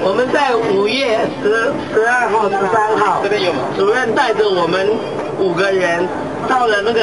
我们在五月十十二号十三号这边有主任带着我们五个人到了那个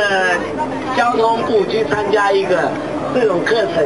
交通部去参加一个这种课程，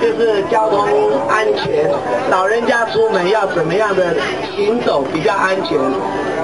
就是交通安全，老人家出门要怎么样的行走比较安全。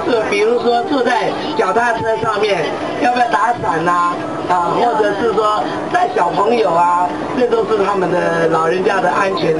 是，比如说坐在脚踏车上面，要不要打伞呐、啊？或者是说带小朋友啊，这都是他们的老人家的安全，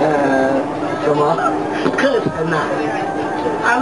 呃，什么课程呐、啊？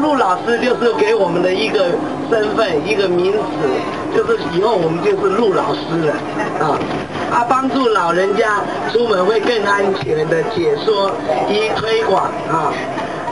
陆老师就是给我们的一个身份，一个名词，就是以后我们就是陆老师了啊。啊，帮助老人家出门会更安全的解说及推广啊。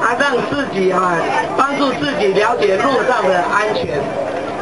啊，让自己啊，帮助自己了解路上的安全，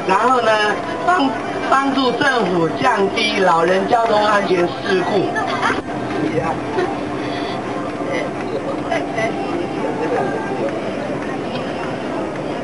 然后呢，帮帮助政府降低老人交通安全事故。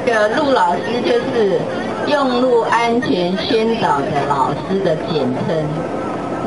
这个陆老师就是用路安全宣导的老师的简称。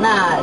那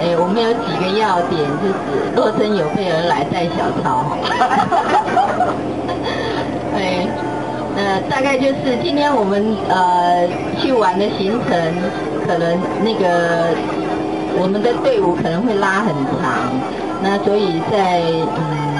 诶，我们有几个要点，就是若真有备而来带小抄。哎，呃，大概就是今天我们呃去玩的行程，可能那个我们的队伍可能会拉很长，那所以在嗯，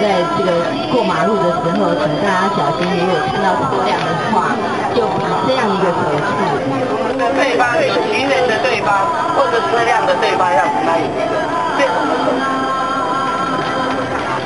在这个过马路的时候，请大家小心，如果看到车辆的话，就比这样一个手势。对方有行人的对方或者车辆的对方要怎么这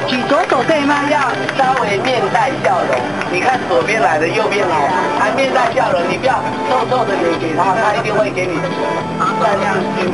举左手对吗？要稍微面带笑容。你看左边来的，右边来，还面带笑容，你不要臭臭的脸给他，他一定会给你善良心。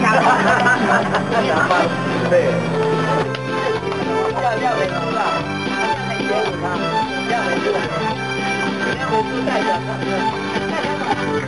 要美出代表他。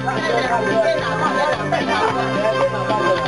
唱歌唱歌，电脑放歌，电脑放歌，电脑放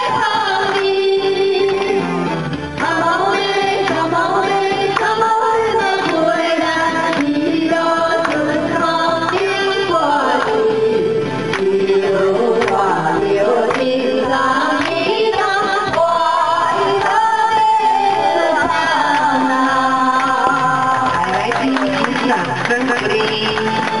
something green.